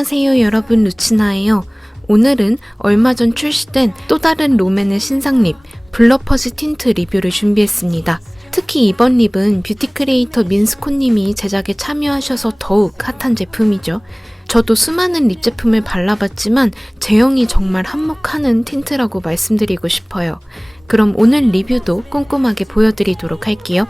안녕하세요 여러분 루치나예요. 오늘은 얼마 전 출시된 또 다른 롬앤의 신상 립 블러퍼즈 틴트 리뷰를 준비했습니다. 특히 이번 립은 뷰티 크리에이터 민스코님이 제작에 참여하셔서 더욱 핫한 제품이죠. 저도 수많은 립 제품을 발라봤지만 제형이 정말 한몫하는 틴트라고 말씀드리고 싶어요. 그럼 오늘 리뷰도 꼼꼼하게 보여드리도록 할게요.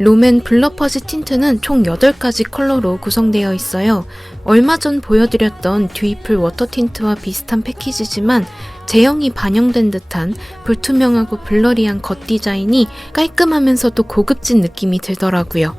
롬앤 블러퍼즈 틴트는 총 8가지 컬러로 구성되어 있어요. 얼마 전 보여드렸던 듀이플 워터 틴트와 비슷한 패키지지만 제형이 반영된 듯한 불투명하고 블러리한 겉 디자인이 깔끔하면서도 고급진 느낌이 들더라고요.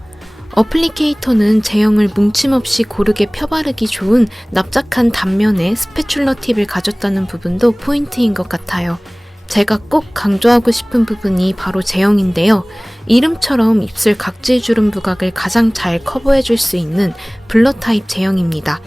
어플리케이터는 제형을 뭉침 없이 고르게 펴바르기 좋은 납작한 단면에 스패출러 팁을 가졌다는 부분도 포인트인 것 같아요. 제가 꼭 강조하고 싶은 부분이 바로 제형인데요. 이름처럼 입술 각질 주름 부각을 가장 잘 커버해줄 수 있는 블러 타입 제형입니다.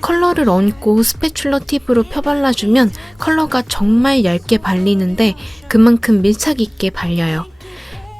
컬러를 얹고 스패출러 팁으로 펴발라주면 컬러가 정말 얇게 발리는데 그만큼 밀착 있게 발려요.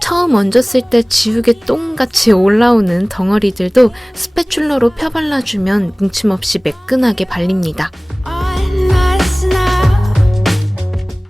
처음 얹었을 때 지우개 똥같이 올라오는 덩어리들도 스패출러로 펴발라주면 뭉침 없이 매끈하게 발립니다.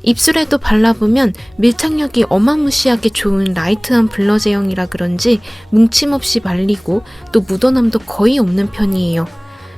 입술에도 발라보면 밀착력이 어마무시하게 좋은 라이트한 블러 제형이라 그런지 뭉침 없이 발리고 또 묻어남도 거의 없는 편이에요.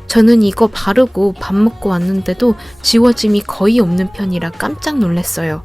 저는 이거 바르고 밥 먹고 왔는데도 지워짐이 거의 없는 편이라 깜짝 놀랐어요.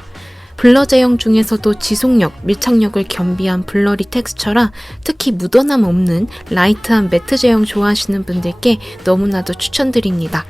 블러 제형 중에서도 지속력, 밀착력을 겸비한 블러리 텍스처라 특히 묻어남 없는 라이트한 매트 제형 좋아하시는 분들께 너무나도 추천드립니다.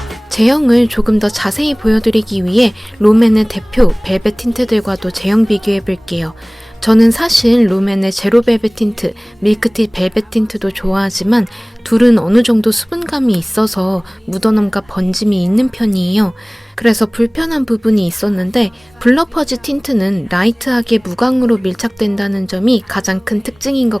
제형을 조금 더 자세히 보여드리기 위해 롬앤의 대표 벨벳 틴트들과도 제형 비교해 볼게요. 저는 사실 롬앤의 제로 벨벳 틴트, 밀크티 벨벳 틴트도 좋아하지만 둘은 어느 정도 수분감이 있어서 묻어남과 번짐이 있는 편이에요. 그래서 불편한 부분이 있었는데 블러퍼즈 틴트는 라이트하게 무광으로 밀착된다는 점이 가장 큰 특징인 것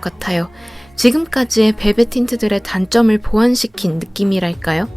같아요. 지금까지의 벨벳 틴트들의 단점을 보완시킨 느낌이랄까요?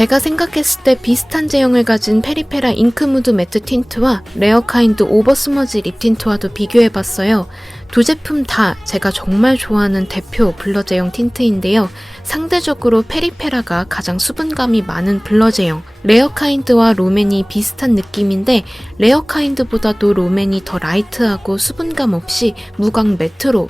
제가 생각했을 때 비슷한 제형을 가진 페리페라 잉크무드 매트 틴트와 레어카인드 오버스머지 립 틴트와도 비교해봤어요. 두 제품 다 제가 정말 좋아하는 대표 블러 제형 틴트인데요. 상대적으로 페리페라가 가장 수분감이 많은 블러 제형, 레어카인드와 롬앤이 비슷한 느낌인데 레어카인드보다도 롬앤이 더 라이트하고 수분감 없이 무광 매트로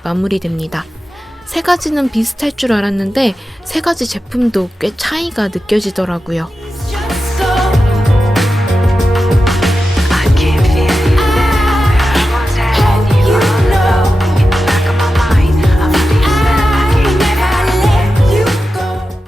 마무리됩니다. 세 가지는 비슷할 줄 알았는데 세 가지 제품도 꽤 차이가 느껴지더라고요.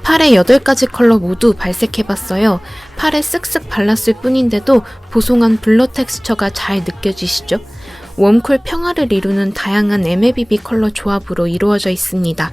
팔에 8가지 컬러 모두 발색해봤어요. 팔에 쓱쓱 발랐을 뿐인데도 보송한 블러 텍스처가 잘 느껴지시죠? 웜쿨 평화를 이루는 다양한 MLBB 컬러 조합으로 이루어져 있습니다.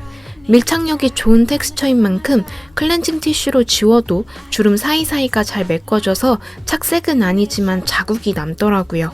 밀착력이 좋은 텍스처인 만큼 클렌징 티슈로 지워도 주름 사이사이가 잘 메꿔져서 착색은 아니지만 자국이 남더라고요.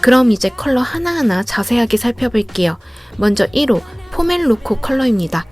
그럼 이제 컬러 하나하나 자세하게 살펴볼게요. 먼저 1호 포멜로코 컬러입니다.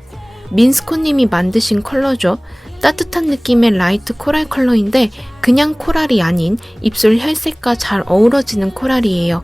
민스코님이 만드신 컬러죠. 따뜻한 느낌의 라이트 코랄 컬러인데 그냥 코랄이 아닌 입술 혈색과 잘 어우러지는 코랄이에요.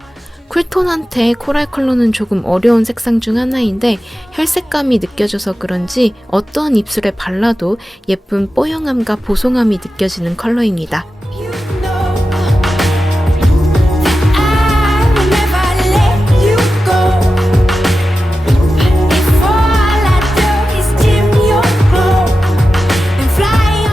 쿨톤한테 코랄 컬러는 조금 어려운 색상 중 하나인데 혈색감이 느껴져서 그런지 어떠한 입술에 발라도 예쁜 뽀용함과 보송함이 느껴지는 컬러입니다.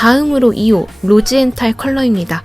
다음으로 2호 로지엔탈 컬러입니다.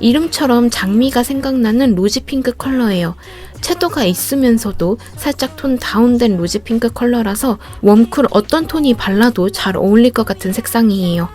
이름처럼 장미가 생각나는 로지 핑크 컬러예요. 채도가 있으면서도 살짝 톤 다운된 로지 핑크 컬러라서 웜쿨 어떤 톤이 발라도 잘 어울릴 것 같은 색상이에요.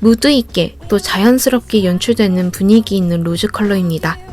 무드 있게 또 자연스럽게 연출되는 분위기 있는 로즈 컬러입니다.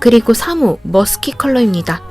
그리고 3호 머스키 컬러입니다.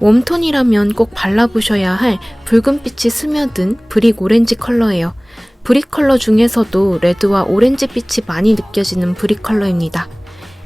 웜톤이라면 꼭 발라보셔야 할 붉은빛이 스며든 브릭 오렌지 컬러예요. 브릭 컬러 중에서도 레드와 오렌지빛이 많이 느껴지는 브릭 컬러입니다.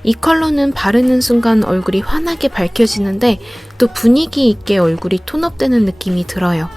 이 컬러는 바르는 순간 얼굴이 환하게 밝혀지는데 또 분위기 있게 얼굴이 톤업되는 느낌이 들어요.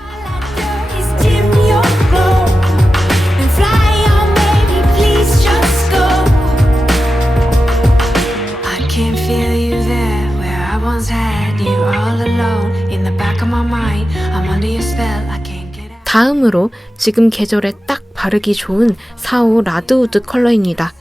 다음으로 지금 계절에 딱 바르기 좋은 45 라드우드 컬러입니다.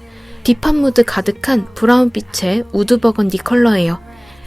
딥한 무드 가득한 브라운빛의 우드 버건디 컬러예요.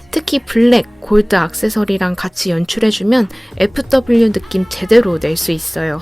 특히 블랙, 골드 액세서리랑 같이 연출해주면 FW 느낌 제대로 낼 수 있어요.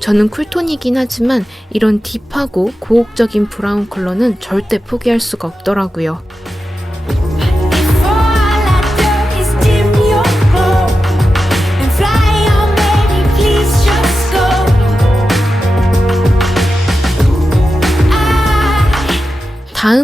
저는 쿨톤이긴 하지만 이런 딥하고 고혹적인 브라운 컬러는 절대 포기할 수가 없더라고요.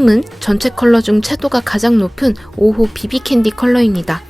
다음은 전체 컬러 중 채도가 가장 높은 5호 비비 캔디 컬러입니다.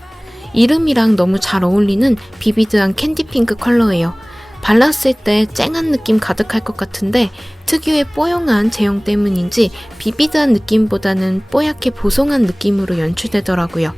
이름이랑 너무 잘 어울리는 비비드한 캔디 핑크 컬러예요. 발랐을 때 쨍한 느낌 가득할 것 같은데 특유의 뽀용한 제형 때문인지 비비드한 느낌보다는 뽀얗게 보송한 느낌으로 연출되더라고요.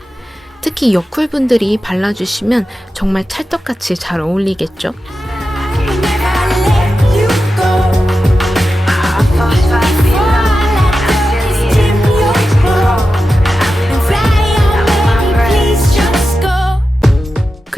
특히 여쿨분들이 발라주시면 정말 찰떡같이 잘 어울리겠죠?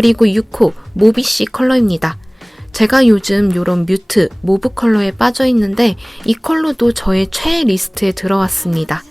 그리고 6호 모비씨 컬러입니다. 제가 요즘 요런 뮤트, 모브 컬러에 빠져 있는데 이 컬러도 저의 최애 리스트에 들어왔습니다.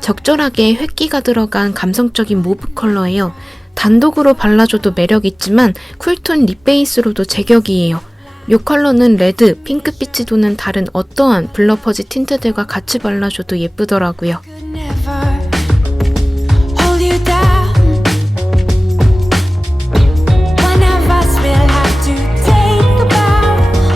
적절하게 획기가 들어간 감성적인 모브 컬러예요. 단독으로 발라줘도 매력 있지만 쿨톤 립 베이스로도 제격이에요. 이 컬러는 레드, 핑크빛이 도는 다른 어떠한 블러퍼지 틴트들과 같이 발라줘도 예쁘더라고요.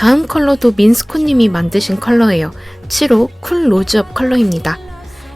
다음 컬러도 민스코님이 만드신 컬러예요. 7호 쿨 로즈업 컬러입니다.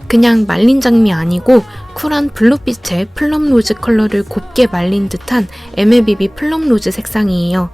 그냥 말린 장미 아니고 쿨한 블루빛의 플럼 로즈 컬러를 곱게 말린 듯한 MLBB 플럼 로즈 색상이에요.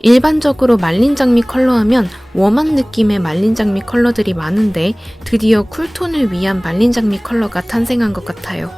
일반적으로 말린 장미 컬러 하면 웜한 느낌의 말린 장미 컬러들이 많은데 드디어 쿨톤을 위한 말린 장미 컬러가 탄생한 것 같아요.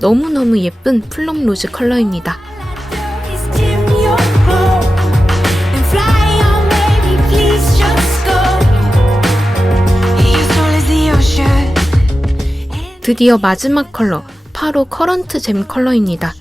너무너무 예쁜 플럼 로즈 컬러입니다. 드디어 마지막 컬러, 8호 커런트 잼 컬러입니다.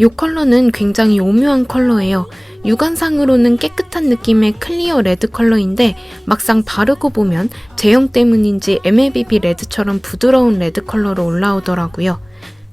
이 컬러는 굉장히 오묘한 컬러예요. 육안상으로는 깨끗한 느낌의 클리어 레드 컬러인데 막상 바르고 보면 제형 때문인지 MLBB 레드처럼 부드러운 레드 컬러로 올라오더라고요.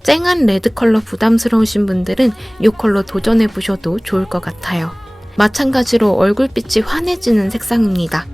쨍한 레드 컬러 부담스러우신 분들은 이 컬러 도전해 보셔도 좋을 것 같아요. 마찬가지로 얼굴빛이 환해지는 색상입니다.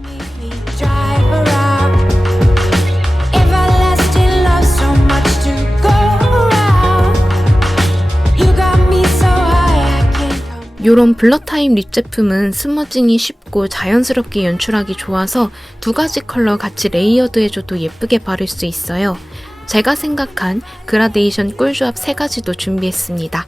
요런 블러 타입 립 제품은 스머징이 쉽고 자연스럽게 연출하기 좋아서 두 가지 컬러 같이 레이어드 해줘도 예쁘게 바를 수 있어요. 제가 생각한 그라데이션 꿀조합 세 가지도 준비했습니다.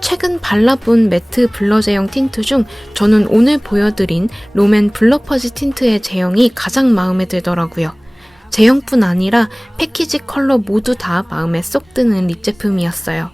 최근 발라본 매트 블러 제형 틴트 중 저는 오늘 보여드린 롬앤 블러 퍼지 틴트의 제형이 가장 마음에 들더라고요. 제형뿐 아니라 패키지 컬러 모두 다 마음에 쏙 드는 립 제품이었어요.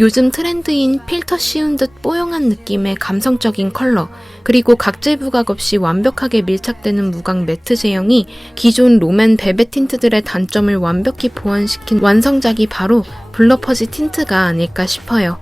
요즘 트렌드인 필터 씌운 듯 뽀용한 느낌의 감성적인 컬러, 그리고 각질 부각 없이 완벽하게 밀착되는 무광 매트 제형이 기존 롬앤 베베 틴트들의 단점을 완벽히 보완시킨 완성작이 바로 블러퍼지 틴트가 아닐까 싶어요.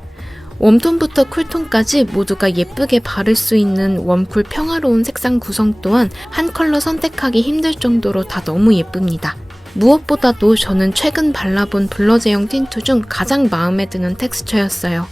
웜톤부터 쿨톤까지 모두가 예쁘게 바를 수 있는 웜쿨 평화로운 색상 구성 또한 한 컬러 선택하기 힘들 정도로 다 너무 예쁩니다. 무엇보다도 저는 최근 발라본 블러 제형 틴트 중 가장 마음에 드는 텍스처였어요.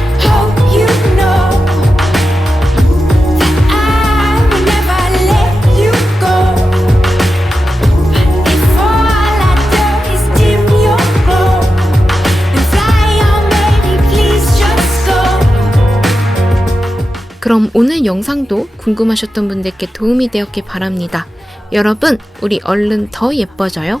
오늘 영상도 궁금하셨던 분들께 도움이 되었길 바랍니다. 여러분, 우리 얼른 더 예뻐져요.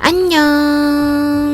안녕!